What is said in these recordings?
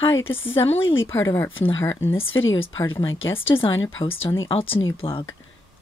Hi, this is Emily Leiphart of Art from the Heart, and this video is part of my guest designer post on the Altenew blog.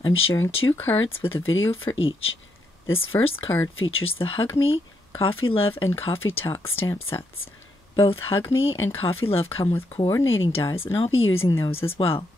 I'm sharing two cards with a video for each. This first card features the Hug Me, Coffee Love, and Coffee Talk stamp sets. Both Hug Me and Coffee Love come with coordinating dies, and I'll be using those as well.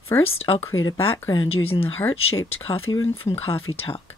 First, I'll create a background using the heart-shaped coffee ring from Coffee Talk.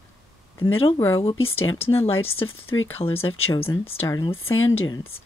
The middle row will be stamped in the lightest of the three colors I've chosen, starting with sand dunes.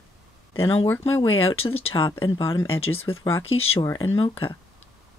Then I'll work my way out to the top and bottom edges with Rocky Shore and Mocha.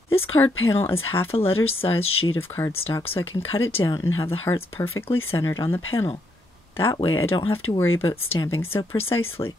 This card panel is half a letter size sheet of cardstock so I can cut it down and have the hearts perfectly centered on the panel. That way I don't have to worry about stamping so precisely.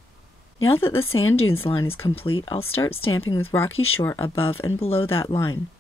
Now that the sand dunes line is complete, I'll start stamping with Rocky Shore above and below that line.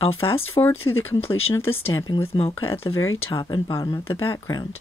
I'll fast forward through the completion of the stamping with Mocha at the very top and bottom of the background.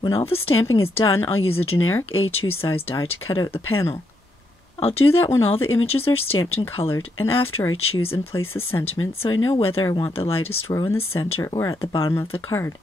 When all the stamping is done, I'll use a generic A2 size die to cut out the panel. I'll do that when all the images are stamped and colored, and after I choose and place the sentiment so I know whether I want the lightest row in the center or at the bottom of the card.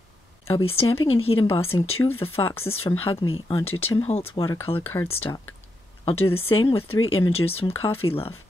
I'll be stamping and heat embossing two of the foxes from Hug Me onto Tim Holtz watercolor cardstock. I'll do the same with three images from Coffee Love.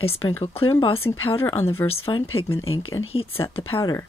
I sprinkle clear embossing powder on the VersaFine pigment ink and heat set the powder.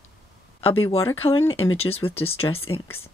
I'll be watercoloring the images with Distress inks.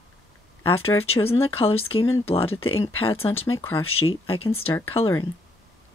After I've chosen the color scheme and blotted the ink pads onto my craft sheet, I can start coloring.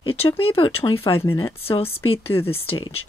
It took me about 25 minutes, so I'll speed through this stage.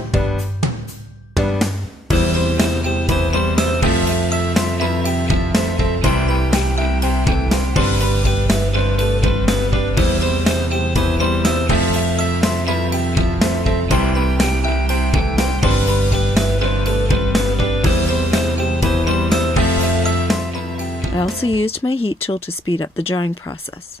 I also used my heat tool to speed up the drying process.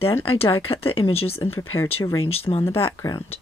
Then I die cut the images and prepare to arrange them on the background.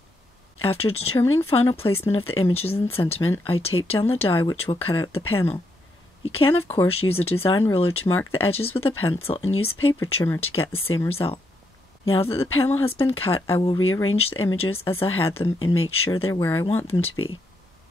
After determining final placement of the images and sentiment, I tape down the die which will cut out the panel. You can of course use a design ruler to mark the edges with a pencil and use a paper trimmer to get the same result. Now that the panel has been cut, I will rearrange the images as I had them and make sure they're where I want them to be.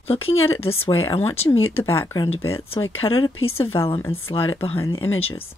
Looking at it this way, I want to mute the background a bit, so I cut out a piece of vellum and slide it behind the images.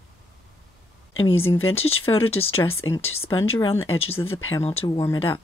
I'm using Vintage Photo Distress ink to sponge around the edges of the panel to warm it up.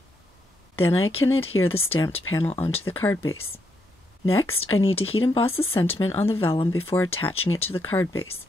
Then I can adhere the stamped panel onto the card base. Next, I need to heat emboss the sentiment on the vellum before attaching it to the card base.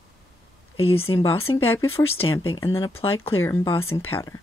I use the embossing bag before stamping and then apply clear embossing powder.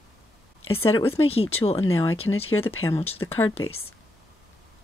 I set it with my heat tool and now I can adhere the panel to the card base.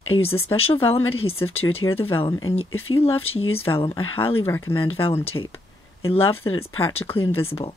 I use a special vellum adhesive to adhere the vellum, and if you love to use vellum, I highly recommend vellum tape. I love that it's practically invisible.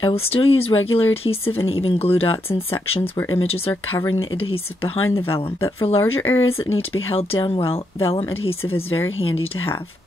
I will still use regular adhesive and even glue dots in sections where images are covering the adhesive behind the vellum, but for larger areas that need to be held down well, vellum adhesive is very handy to have.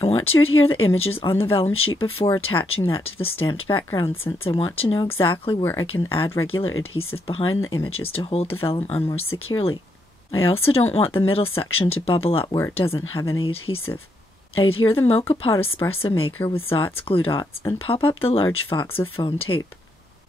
I want to adhere the images on the vellum sheet before attaching that to the stamped background since I want to know exactly where I can add regular adhesive behind the images to hold the vellum on more securely. I also don't want the middle section to bubble up where it doesn't have any adhesive. I adhere the Moka Pot Espresso Maker with Zots glue dots and pop up the large fox with foam tape.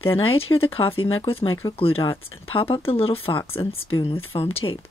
Then I adhere the coffee mug with micro glue dots and pop up the little fox and spoon with foam tape.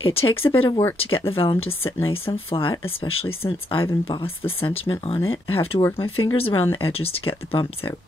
It takes a bit of work to get the vellum to sit nice and flat, especially since I've embossed the sentiment on it. I have to work my fingers around the edges to get the bumps out.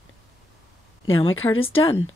Now my card is done.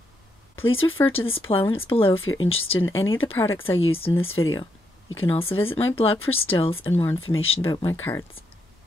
Please refer to the supply links below if you're interested in any of the products I used in this video. You can also visit my blog for stills and more information about my cards.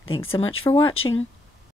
Thanks so much for watching!